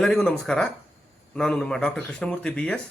ಎಲ್ಲರಿಗೂ ನಮಸ್ಕಾರ. ನಾನು ನಮ್ಮ doctor Krishnamurthy B S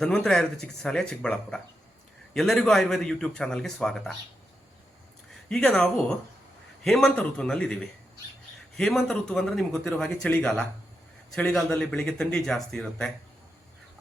Dhanvantari Ayurveda Chikitsalaya Chikkaballapura. ಎಲ್ಲರಿಗೂ ಆಯುರ್ವೇದ ಯೂಟ್ಯೂಬ್ ಚಾನಲ್ಗೆ ಸ್ವಾಗತ. ಈಗ ನಾವು ಹೇಮಂತ ಋತುವಿನಲ್ಲಿದ್ದೀವಿ ಹೇಮಂತ ಋತು ಅಂದರೆ ನಿಮ್ಗೆ ಗೊತ್ತಿರೋ ಹಾಗೆ ಚಳಿಗಾಲ. ಚಳಿಗಾಲದಲ್ಲಿ ಬೆಳಿಗ್ಗೆ ಥಂಡಿ ಜಾಸ್ತಿ ಇರುತ್ತೆ.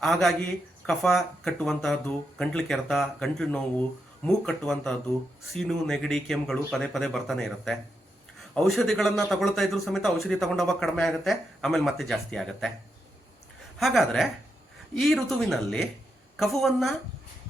ಹಾಗಾಗಿ ಕಫ ಕಟ್ಟುವಂತಹದ್ದು, ಗಂಟ್ಲು ಕೆರೆತ, ಗಂಟ್ಲು ನೋವು, ಮೂಗು ಕಟ್ಟುವಂತಹದ್ದು, ಸೀನು, ನೆಗಡಿ ಕೆಮ್ಮುಗಳು ಪದೇ ಪದೇ ಬರ್ತಾನೆ ಇರುತ್ತೆ. ಔಷಧಿಗಳನ್ನು ತಗೊಳ್ತಾ ಇದ್ರು ಸಮೇತ ಔಷಧಿ ತಗೊಂಡವಾಗ ಕಡಿಮೆ ಆಗುತ್ತೆ, ಆಮೇಲೆ ಮತ್ತೆ ಜಾಸ್ತಿ ಆಗುತ್ತೆ. ಹಾಗಾದರೆ ಈ ಋತುವಿನಲ್ಲಿ ಕಫವನ್ನು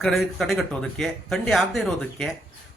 ಕಡೆ, ತಡೆಗಟ್ಟೋದಕ್ಕೆ, ಥಂಡಿ ಆಗದೆ ಇರೋದಕ್ಕೆ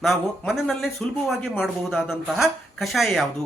ನಾವು ಮನೆಯಲ್ಲೇ ಸುಲಭವಾಗಿ ಮಾಡಬಹುದಾದಂತಹ ಕಷಾಯ ಯಾವುದು?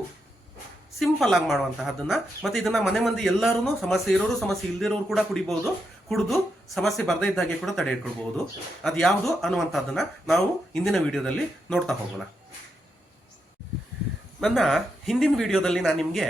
ಸಿಂಪಲ್ ಆಗಿ ಮಾಡುವಂತಹದನ್ನ ಮತ್ತೆ ಇದನ್ನ ಮನೆ ಮಂದಿ ಎಲ್ಲರೂ ಸಮಸ್ಯೆ ಇರೋರು, ಸಮಸ್ಯೆ ಇಲ್ದಿರೋರು ಕೂಡ ಕುಡಿಬಹುದು ಕುಡಿದು ಸಮಸ್ಯೆ ಬರದೇ ಇದ್ದಾಗೆ ಕೂಡ ತಡೆ ಇಟ್ಕೊಳ್ಬಹುದು ಅದು ಯಾವುದು ಅನ್ನುವಂಥದ್ದನ್ನು ನಾವು ಇಂದಿನ ವಿಡಿಯೋದಲ್ಲಿ ನೋಡ್ತಾ ಹೋಗೋಣ. ನನ್ನ ಹಿಂದಿನ ವಿಡಿಯೋದಲ್ಲಿ ನಾನು ನಿಮಗೆ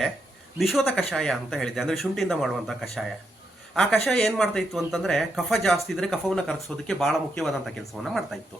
ನಿಶೋಧ ಕಷಾಯ ಅಂತ ಹೇಳಿದ್ದೆ. ಅಂದರೆ ಶುಂಠಿಯಿಂದ ಮಾಡುವಂಥ ಕಷಾಯ. ಆ ಕಷಾಯ ಏನು ಮಾಡ್ತಾ ಇತ್ತು ಅಂತಂದರೆ ಕಫ ಜಾಸ್ತಿ ಇದ್ದರೆ ಕಫವನ್ನು ಕರಗಿಸೋದಕ್ಕೆ ಭಾಳ ಮುಖ್ಯವಾದಂಥ ಕೆಲಸವನ್ನು ಮಾಡ್ತಾ ಇತ್ತು.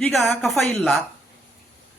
ಈಗ ಕಫ ಇಲ್ಲ.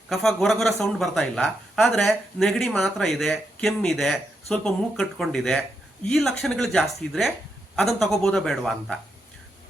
ಕಫ ಗೊರ ಗೊರ ಸೌಂಡ್ ಬರ್ತಾ ಇಲ್ಲ. ಆದರೆ ನೆಗಡಿ ಮಾತ್ರ ಇದೆ, ಕೆಮ್ಮಿದೆ, ಸ್ವಲ್ಪ ಮೂಗು ಕಟ್ಕೊಂಡಿದೆ. ಈ ಲಕ್ಷಣಗಳು ಜಾಸ್ತಿ ಇದ್ದರೆ ಅದನ್ನು ತಗೋಬೋದಾ ಬೇಡವಾ ಅಂತ.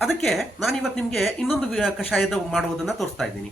ಅದಕ್ಕೆ ನಾನು ಇವತ್ತು ನಿಮಗೆ ಇನ್ನೊಂದು ಕಷಾಯದ ಮಾಡುವುದನ್ನು ತೋರಿಸ್ತಾ ಇದ್ದೀನಿ.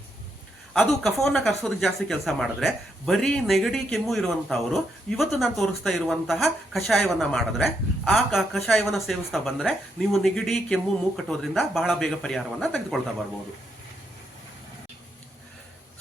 ಅದು ಕಫವನ್ನ ಕರೆಸೋದಕ್ಕೆ ಜಾಸ್ತಿ ಕೆಲಸ ಮಾಡಿದ್ರೆ ಬರೀ ನೆಗಡಿ, ಕೆಮ್ಮು ಇರುವಂತಹವರು ಇವತ್ತು ನಾನು ತೋರಿಸ್ತಾ ಇರುವಂತಹ ಕಷಾಯವನ್ನ ಮಾಡಿದ್ರೆ, ಆ ಕಷಾಯವನ್ನ ಸೇವಿಸ್ತಾ ಬಂದ್ರೆ ನೀವು ನೆಗಡಿ, ಕೆಮ್ಮು ಮೂ ಕಟ್ಟೋದ್ರಿಂದ ಬಹಳ ಬೇಗ ಪರಿಹಾರವನ್ನ ತೆಗೆದುಕೊಳ್ತಾ ಬರ್ಬೋದು.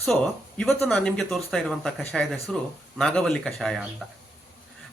ಸೊ ಇವತ್ತು ನಾನು ನಿಮಗೆ ತೋರಿಸ್ತಾ ಇರುವಂಥ ಕಷಾಯದ ಹೆಸರು ನಾಗವಲ್ಲಿ ಕಷಾಯ ಅಂತ.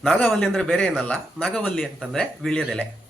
ನಾಗವಲ್ಲಿ ಅಂದ್ರೆ ಬೇರೆ ಏನಲ್ಲ, ನಾಗವಲ್ಲಿ ಅಂತಂದ್ರೆ ವಿಳ್ಯದೆಲೆ.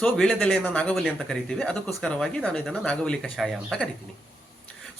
ಸೊ ವೀಳ್ಯದೆಲೆಯನ್ನು ನಾಗವಲ್ಲಿ ಅಂತ ಕರಿತೀವಿ. ಅದಕ್ಕೋಸ್ಕರವಾಗಿ ನಾನು ಇದನ್ನು ನಾಗವಲ್ಲಿ ಕಷಾಯ ಅಂತ ಕರಿತೀನಿ.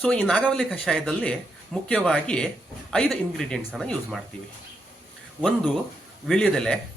ಸೊ ಈ ನಾಗಾವಲಿ ಕಷಾಯದಲ್ಲಿ ಮುಖ್ಯವಾಗಿ ಐದು ಇಂಗ್ರೀಡಿಯೆಂಟ್ಸನ್ನು ಯೂಸ್ ಮಾಡ್ತೀವಿ. ಒಂದು, ವೀಳ್ಯದೆಲೆ.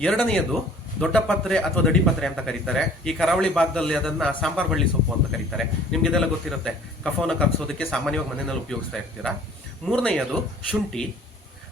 ಎರಡನೆಯದು, ದೊಡ್ಡ ಪತ್ರೆ ಅಥವಾ ದಡಿಪತ್ರೆ ಅಂತ ಕರೀತಾರೆ. ಈ ಕರಾವಳಿ ಭಾಗದಲ್ಲಿ ಅದನ್ನ ಸಾಂಬಾರ್ ಬಳ್ಳಿ ಸೊಪ್ಪು ಅಂತ ಕರೀತಾರೆ. ನಿಮ್ಗೆ ಇದೆಲ್ಲ ಗೊತ್ತಿರುತ್ತೆ, ಕಫವನ್ನು ಕಪ್ಸೋದಕ್ಕೆ ಸಾಮಾನ್ಯವಾಗಿ ಮನೆಯಲ್ಲಿ ಉಪಯೋಗಿಸ್ತಾ ಇರ್ತೀರಾ? ಮೂರನೆಯದು, ಶುಂಠಿ.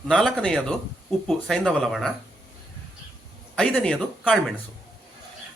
ನಾಲ್ಕನೆಯದು, ಉಪ್ಪು, ಸೈಂಧವ ಲವಣ. ಐದನೆಯದು, ಕಾಳುಮೆಣಸು.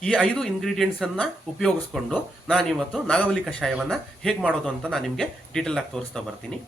ಈ ಐದು ಇಂಗ್ರೀಡಿಯೆಂಟ್ಸ್ ಅನ್ನ ಉಪಯೋಗಿಸ್ಕೊಂಡು ನಾನು ಇವತ್ತು ನಾಗವಲಿ ಕಷಾಯವನ್ನ ಹೇಗೆ ಮಾಡೋದು ಅಂತ ನಾನು ನಿಮಗೆ ಡೀಟೇಲ್ ಆಗಿ ತೋರಿಸ್ತಾ ಬರ್ತೀನಿ.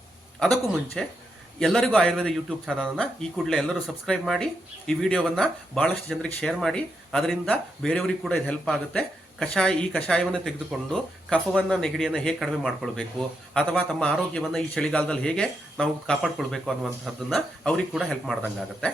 ಅದಕ್ಕೂ ಮುಂಚೆ ಎಲ್ಲರಿಗೂ ಆಯುರ್ವೇದ ಯೂಟ್ಯೂಬ್ ಚಾನಲನ್ನು ಈ ಕೂಡಲೇ ಎಲ್ಲರೂ ಸಬ್ಸ್ಕ್ರೈಬ್ ಮಾಡಿ, ಈ ವಿಡಿಯೋವನ್ನ ಬಹಳಷ್ಟು ಜನರಿಗೆ ಶೇರ್ ಮಾಡಿ, ಅದರಿಂದ ಬೇರೆಯವರಿಗೆ ಕೂಡ ಇದು ಹೆಲ್ಪ್ ಆಗುತ್ತೆ. ಕಷಾಯ, ಈ ಕಷಾಯವನ್ನು ತೆಗೆದುಕೊಂಡು ಕಫವನ್ನ, ನೆಗಡಿಯನ್ನು ಹೇಗೆ ಕಡಿಮೆ ಮಾಡ್ಕೊಳ್ಬೇಕು, ಅಥವಾ ತಮ್ಮ ಆರೋಗ್ಯವನ್ನು ಈ ಚಳಿಗಾಲದಲ್ಲಿ ಹೇಗೆ ನಾವು ಕಾಪಾಡಿಕೊಳ್ಬೇಕು ಅನ್ನುವಂಥದ್ದನ್ನು ಅವ್ರಿಗೆ ಕೂಡ ಹೆಲ್ಪ್ ಮಾಡ್ದಂಗಾಗುತ್ತೆ.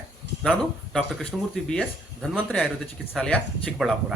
ನಾನು doctor Krishnamurthy B S Dhanvantari Ayurveda Chikitsalaya Chikkaballapura.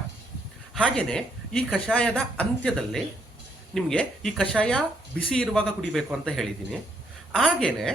ಹಾಗೇನೆ ಈ ಕಷಾಯದ ಅಂತ್ಯದಲ್ಲಿ ನಿಮಗೆ ಈ ಕಷಾಯ ಬಿಸಿ ಇರುವಾಗ ಕುಡಿಬೇಕು ಅಂತ ಹೇಳಿದ್ದೀನಿ. ಹಾಗೇನೆ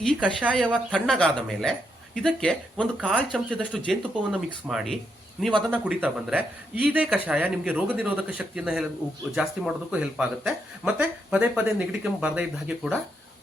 ಈ ಕಷಾಯವ ತಣ್ಣಗಾದ ಮೇಲೆ ಇದಕ್ಕೆ ಒಂದು ಕಾಲು ಚಮಚದಷ್ಟು ಜೇನುತುಪ್ಪವನ್ನು ಮಿಕ್ಸ್ ಮಾಡಿ ನೀವು ಅದನ್ನ ಕುಡಿತಾ ಬಂದ್ರೆ ಇದೇ ಕಷಾಯ ನಿಮಗೆ ರೋಗ ನಿರೋಧಕ ಶಕ್ತಿಯನ್ನು ಹೆಲ್- ಜಾಸ್ತಿ ಮಾಡೋದಕ್ಕೂ ಹೆಲ್ಪ್ ಆಗುತ್ತೆ. ಮತ್ತೆ ಪದೇ ಪದೇ ನೆಗಡಿ ಕೆಮ್ಮು ಬರದೇ ಇದ್ದ ಹಾಗೆ ಕೂಡ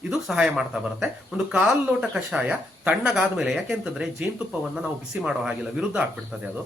ಇದು ಸಹಾಯ ಮಾಡ್ತಾ ಬರುತ್ತೆ. ಒಂದು ಕಾಲು ಲೋಟ ಕಷಾಯ ತಣ್ಣಗಾದ ಮೇಲೆ ಯಾಕೆಂತಂದ್ರೆ ಜೇನುತುಪ್ಪವನ್ನು ನಾವು ಬಿಸಿ ಮಾಡೋ ಹಾಗಿಲ್ಲ ವಿರುದ್ಧ ಆಗ್ಬಿಡ್ತದೆ ಅದು.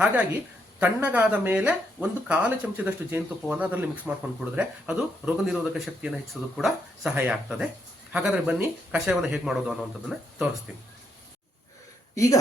ಹಾಗಾಗಿ ತಣ್ಣಗಾದ ಮೇಲೆ ಒಂದು ಕಾಲು ಚಮಚದಷ್ಟು ಜೇನುತುಪ್ಪವನ್ನು ಅದರಲ್ಲಿ ಮಿಕ್ಸ್ ಮಾಡ್ಕೊಂಡು ಕುಡಿದ್ರೆ ಅದು ರೋಗ ನಿರೋಧಕ ಶಕ್ತಿಯನ್ನು ಹೆಚ್ಚಿಸೋದು ಕೂಡ ಸಹಾಯ ಆಗ್ತದೆ. ಹಾಗಾದ್ರೆ ಬನ್ನಿ, ಕಷಾಯವನ್ನು ಹೇಗೆ ಮಾಡೋದು ಅನ್ನುವಂಥದ್ದನ್ನ ತೋರಿಸ್ತೀನಿ. ಈಗ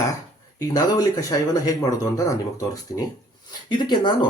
ಈ ನಾಗವಲ್ಲಿ ಕಷಾಯವನ್ನು ಹೇಗೆ ಮಾಡೋದು ಅಂತ ನಾನು ನಿಮಗೆ ತೋರಿಸ್ತೀನಿ. ಇದಕ್ಕೆ ನಾನು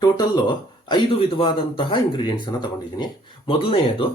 ಟೋಟಲ್ಲು ಐದು ವಿಧವಾದಂತಹ ಇಂಗ್ರೀಡಿಯೆಂಟ್ಸನ್ನು ತಗೊಂಡಿದ್ದೀನಿ. ಮೊದಲನೆಯದು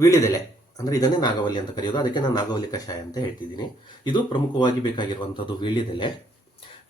ವೀಳ್ಯದೆಲೆ, ಅಂದ್ರೆ ಇದನ್ನೇ ನಾಗವಲ್ಲಿ ಅಂತ ಕರೆಯೋದು. ಅದಕ್ಕೆ ನಾನು ನಾಗವಲ್ಲಿ ಕಷಾಯ ಅಂತ ಹೇಳ್ತಿದ್ದೀನಿ. ಇದು ಪ್ರಮುಖವಾಗಿ ಬೇಕಾಗಿರುವಂಥದ್ದು ವೀಳ್ಯದೆಲೆ.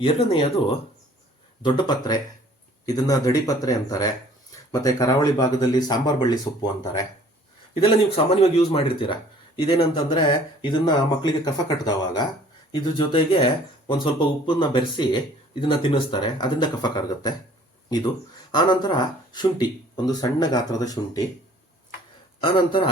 ಎರಡನೆಯದು ದೊಡ್ಡ ಪತ್ರೆ ಇದನ್ನ ದಡಿಪತ್ರೆ ಅಂತಾರೆ. ಮತ್ತೆ ಕರಾವಳಿ ಭಾಗದಲ್ಲಿ ಸಾಂಬಾರ್ ಬಳ್ಳಿ ಸೊಪ್ಪು ಅಂತಾರೆ. ಇದೆಲ್ಲ ನೀವು ಸಾಮಾನ್ಯವಾಗಿ ಯೂಸ್ ಮಾಡಿರ್ತೀರ? ಇದೇನಂತಂದ್ರೆ ಇದನ್ನ ಮಕ್ಕಳಿಗೆ ಕಫ ಕಟ್ಟದವಾಗ ಇದ್ರ ಜೊತೆಗೆ ಒಂದು ಸ್ವಲ್ಪ ಉಪ್ಪನ್ನ ಬೆರೆಸಿ ಇದನ್ನ ತಿನ್ನಿಸ್ತಾರೆ. ಅದರಿಂದ ಕಫ ಕರಗುತ್ತೆ. ಇದು. ಆನಂತರ ಶುಂಠಿ, ಒಂದು ಸಣ್ಣ ಗಾತ್ರದ ಶುಂಠಿ. ಆನಂತರ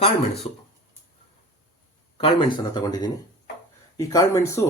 ಕಾಳುಮೆಣಸು. ಕಾಳುಮೆಣಸನ್ನು ತಗೊಂಡಿದ್ದೀನಿ. ಈ ಕಾಳುಮೆಣಸು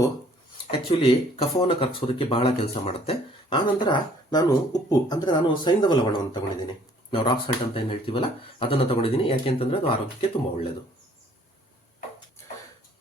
ಆ್ಯಕ್ಚುಲಿ ಕಫವನ್ನು ಕರಗಿಸೋದಕ್ಕೆ ಬಹಳ ಕೆಲಸ ಮಾಡುತ್ತೆ. ಆನಂತರ ನಾನು ಉಪ್ಪು, ಅಂದರೆ ನಾನು ಸೈಂಧವ ಲವಣವನ್ನು ತಗೊಂಡಿದ್ದೀನಿ. ನಾವು ರಾಕ್ ಸಾಲ್ಟ್ ಅಂತ ಏನು ಹೇಳ್ತೀವಲ್ಲ, ಅದನ್ನು ತಗೊಂಡಿದ್ದೀನಿ. ಯಾಕೆ ಅಂತಂದರೆ ಅದು ಆರೋಗ್ಯಕ್ಕೆ ತುಂಬ ಒಳ್ಳೆಯದು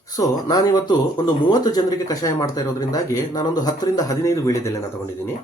ಸೊ ನಾನಿವತ್ತು ಒಂದು ಮೂವತ್ತು ಜನರಿಗೆ ಕಷಾಯ ಮಾಡ್ತಾ ಇರೋದ್ರಿಂದಾಗಿ ನಾನೊಂದು ಹತ್ತರಿಂದ ಹದಿನೈದು ವೀಳ್ಯದೆಲೆನ ತಗೊಂಡಿದ್ದೀನಿ.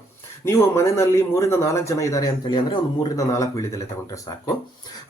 ನೀವು ಮನೆಯಲ್ಲಿ ಮೂರಿಂದ ನಾಲ್ಕು ಜನ ಇದ್ದಾರೆ ಅಂತೇಳಿ ಅಂದರೆ ಒಂದು ಮೂರಿಂದ ನಾಲ್ಕು ವೀಳ್ಯದೆಲೆ ತಗೊಂಡ್ರೆ ಸಾಕು.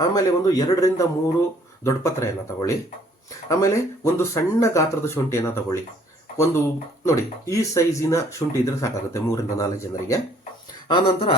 ಆಮೇಲೆ ಒಂದು ಎರಡರಿಂದ ಮೂರು ದೊಡ್ಡ ಪತ್ರೆಯನ್ನು ತಗೊಳ್ಳಿ. ಆಮೇಲೆ ಒಂದು ಸಣ್ಣ ಗಾತ್ರದ ಶುಂಠಿಯನ್ನು ತಗೊಳ್ಳಿ. ಒಂದು, ನೋಡಿ, ಈ ಸೈಜಿನ ಶುಂಠಿ ಇದ್ರೆ ಸಾಕಾಗುತ್ತೆ ಮೂರಿಂದ ನಾಲ್ಕು ಜನರಿಗೆ. ಆ ನಂತರ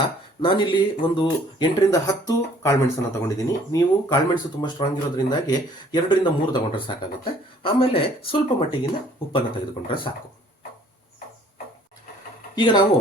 ನಾನಿಲ್ಲಿ ಒಂದು ಎಂಟರಿಂದ ಹತ್ತು ಕಾಳುಮೆಣಸನ್ನು ತಗೊಂಡಿದ್ದೀನಿ. ನೀವು ಕಾಳುಮೆಣಸು ತುಂಬ ಸ್ಟ್ರಾಂಗ್ ಇರೋದ್ರಿಂದಾಗಿ ಎರಡರಿಂದ ಮೂರು ತಗೊಂಡ್ರೆ ಸಾಕಾಗುತ್ತೆ. ಆಮೇಲೆ ಸ್ವಲ್ಪ ಮಟ್ಟಿಗಿನ ಉಪ್ಪನ್ನು ತೆಗೆದುಕೊಂಡ್ರೆ ಸಾಕು. ಈಗ ನಾವು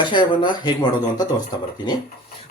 ಕಷಾಯವನ್ನ ಹೇಗೆ ಮಾಡೋದು ಅಂತ ತೋರಿಸ್ತಾ ಬರ್ತೀನಿ.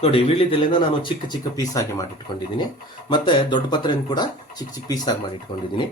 ನೋಡಿ ವೀಳ್ಯದೆಲೆನ ನಾನು ಚಿಕ್ಕ ಚಿಕ್ಕ ಪೀಸ್ ಆಗಿ ಮಾಡಿಟ್ಕೊಂಡಿದ್ದೀನಿ. ಮತ್ತೆ ದೊಡ್ಡ ಪತ್ರೆಯನ್ನು ಕೂಡ ಚಿಕ್ಕ ಚಿಕ್ಕ ಪೀಸ್ ಆಗಿ ಮಾಡಿಟ್ಕೊಂಡಿದ್ದೀನಿ.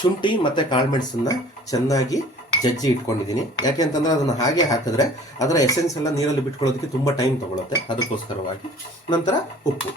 ಶುಂಠಿ ಮತ್ತೆ ಕಾಳುಮೆಣಸನ್ನ ಚೆನ್ನಾಗಿ ಜಜ್ಜಿ ಇಟ್ಕೊಂಡಿದ್ದೀನಿ. ಯಾಕೆ ಅಂತಂದ್ರೆ ಅದನ್ನ ಹಾಗೆ ಹಾಕಿದ್ರೆ ಅದರ ಎಸೆನ್ಸ್ ಎಲ್ಲ ನೀರಲ್ಲಿ ಬಿಟ್ಕೊಳ್ಳೋದಕ್ಕೆ ತುಂಬಾ ಟೈಮ್ ತಗೊಳುತ್ತೆ. ಅದಕ್ಕೋಸ್ಕರವಾಗಿ. ನಂತರ ಉಪ್ಪು.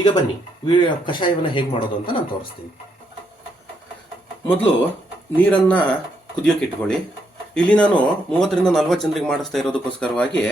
ಈಗ ಬನ್ನಿ ಕಷಾಯವನ್ನು ಹೇಗೆ ಮಾಡೋದು ಅಂತ ನಾನು ತೋರಿಸ್ತೀನಿ. ಮೊದಲು ನೀರನ್ನ ಕುದಿಯೋಕೆ ಇಟ್ಕೊಳ್ಳಿ. ಇಲ್ಲಿ ನಾನು ಮೂವತ್ತರಿಂದ ನಲ್ವತ್ತು ಜನರಿಗೆ ಮಾಡಿಸ್ತಾ ಇರೋದಕ್ಕೋಸ್ಕರವಾಗಿ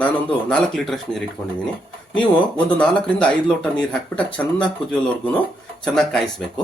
ನಾನೊಂದು ನಾಲ್ಕು ಲೀಟರ್ಷ್ಟು ನೀರು ಇಟ್ಕೊಂಡಿದ್ದೀನಿ. ನೀವು ಒಂದು ನಾಲ್ಕರಿಂದ ಐದು ಲೋಟ ನೀರು ಹಾಕ್ಬಿಟ್ಟು ಚೆನ್ನಾಗಿ ಕುದಿಯೋಲ್ವರ್ಗು ಚೆನ್ನಾಗಿ ಕಾಯಿಸ್ಬೇಕು.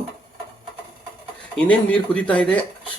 ಇನ್ನೇನು ನೀರು ಕುದೀತಾ ಇದೆ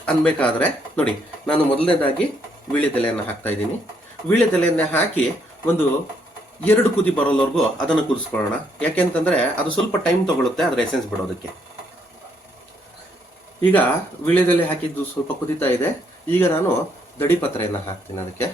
ಅನ್ಬೇಕಾದ್ರೆ, ನೋಡಿ, ನಾನು ಮೊದಲನೇದಾಗಿ ವೀಳ್ಯದೆಲೆಯನ್ನು ಹಾಕ್ತಾ ಇದ್ದೀನಿ. ವೀಳ್ಯದೆಲೆಯನ್ನ ಹಾಕಿ ಒಂದು ಎರಡು ಕುದಿ ಬರೋಲ್ವರೆಗೂ ಅದನ್ನು ಕುದಿಸ್ಕೊಳ್ಳೋಣ. ಯಾಕೆಂತಂದ್ರೆ ಅದು ಸ್ವಲ್ಪ ಟೈಮ್ ತಗೊಳುತ್ತೆ, ಅದರ ಎಸೆನ್ಸ್ ಬಿಡೋದಕ್ಕೆ. ಈಗ ವೀಳ್ಯದೆಲೆ ಹಾಕಿದ್ದು ಸ್ವಲ್ಪ ಕುದಿತಾ ಇದೆ. ಈಗ ನಾನು ದಡಿಪತ್ರೆಯನ್ನು ಹಾಕ್ತೀನಿ ಅದಕ್ಕೆ.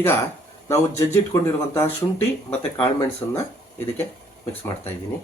ಈಗ ನಾವು ಜಜ್ಜಿಟ್ಕೊಂಡಿರುವಂತಹ ಶುಂಠಿ ಮತ್ತೆ ಕಾಳುಮೆಣಸನ್ನ ಇದಕ್ಕೆ ಮಿಕ್ಸ್ ಮಾಡ್ತಾ ಇದ್ದೀನಿ.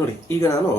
ನೋಡಿ, ಈಗ ನಾನು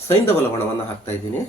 ಸೈಂಧವ ಲವಣವನ್ನು ಹಾಕ್ತಾ ಇದ್ದೀನಿ.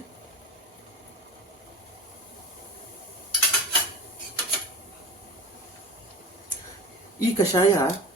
ಈ ಕಷಾಯ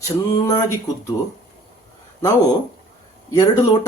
ಚೆನ್ನಾಗಿ ಕುದ್ದು ನಾವು ಎರಡು ಲೋಟ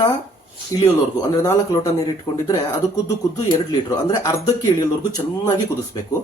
ಇಳಿಯೋಲ್ವರೆಗೂ ಅಂದ್ರೆ ನಾಲ್ಕು ಲೋಟ ನೀರು ಇಟ್ಕೊಂಡಿದ್ರೆ ಅದು ಕುದ್ದು ಕುದ್ದು ಎರಡು ಲೀಟರ್, ಅಂದ್ರೆ ಅರ್ಧಕ್ಕೆ ಇಳಿಯೋಲ್ವರೆಗೂ ಚೆನ್ನಾಗಿ ಕುದಿಸ್ಬೇಕು.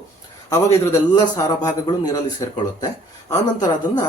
ಆವಾಗ ಇದ್ರದ್ದೆಲ್ಲ ಸಾರ ಭಾಗಗಳು ನೀರಲ್ಲಿ ಸೇರ್ಕೊಳ್ಳುತ್ತೆ. ಆ ನಂತರ ಅದನ್ನ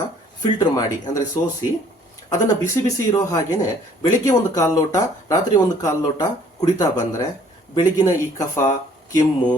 ಫಿಲ್ಟರ್ ಮಾಡಿ, ಅಂದ್ರೆ ಸೋಸಿ, ಅದನ್ನ ಬಿಸಿ ಬಿಸಿ ಇರೋ ಹಾಗೇನೆ ಬೆಳಿಗ್ಗೆ ಒಂದು ಕಾಲ್ ಲೋಟ, ರಾತ್ರಿ ಒಂದು ಕಾಲ್ ಲೋಟ ಕುಡಿತಾ ಬಂದ್ರೆ ಬೆಳಗಿನ ಈ ಕಫ, ಕೆಮ್ಮು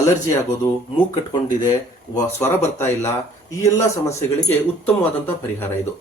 ಅಲರ್ಜಿ ಆಗೋದು, ಮೂಗ್ ಕಟ್ಕೊಂಡಿದೆ ಸ್ವರ ಬರ್ತಾ ಇಲ್ಲ, ಈ ಎಲ್ಲ ಸಮಸ್ಯೆಗಳಿಗೆ ಉತ್ತಮವಾದಂತಹ ಪರಿಹಾರ ಇದು.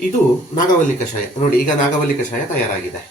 ಇದು ನಾಗವಲ್ಲಿ ಕಷಾಯ. ನೋಡಿ, ಈಗ ನಾಗವಲ್ಲಿ ಕಷಾಯ ತಯಾರಾಗಿದೆ.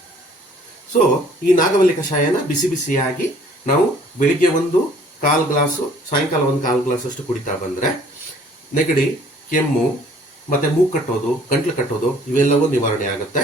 ಸೊ ಈ ನಾಗವಲ್ಲಿ ಕಷಾಯನ ಬಿಸಿ ಬಿಸಿಯಾಗಿ ನಾವು ಬೆಳಿಗ್ಗೆ ಒಂದು ಕಾಲು ಗ್ಲಾಸು, ಸಾಯಂಕಾಲ ಒಂದು ಕಾಲು ಗ್ಲಾಸ್ ಅಷ್ಟು ಕುಡಿತಾ ಬಂದ್ರೆ, ನೆಗಡಿ, ಕೆಮ್ಮು, ಮತ್ತೆ ಮೂಗು ಕಟ್ಟೋದು, ಗಂಟ್ಲು ಕಟ್ಟೋದು, ಇವೆಲ್ಲವೂ ನಿವಾರಣೆ ಆಗುತ್ತೆ.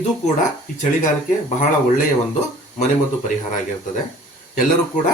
ಇದು ಕೂಡ ಈ ಚಳಿಗಾಲಕ್ಕೆ ಬಹಳ ಒಳ್ಳೆಯ ಒಂದು ಮನೆಮದ್ದು ಪರಿಹಾರ ಆಗಿರ್ತದೆ. ಎಲ್ಲರೂ ಕೂಡ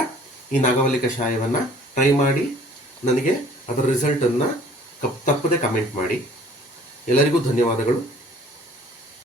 ಈ ನಾಗವಲ್ಲಿ ಕಷಾಯವನ್ನ ಟ್ರೈ ಮಾಡಿ, ನನಗೆ ಅದರ ರಿಸಲ್ಟನ್ನು ತಪ್ಪದೆ ಕಮೆಂಟ್ ಮಾಡಿ. ಎಲ್ಲರಿಗೂ ಧನ್ಯವಾದಗಳು.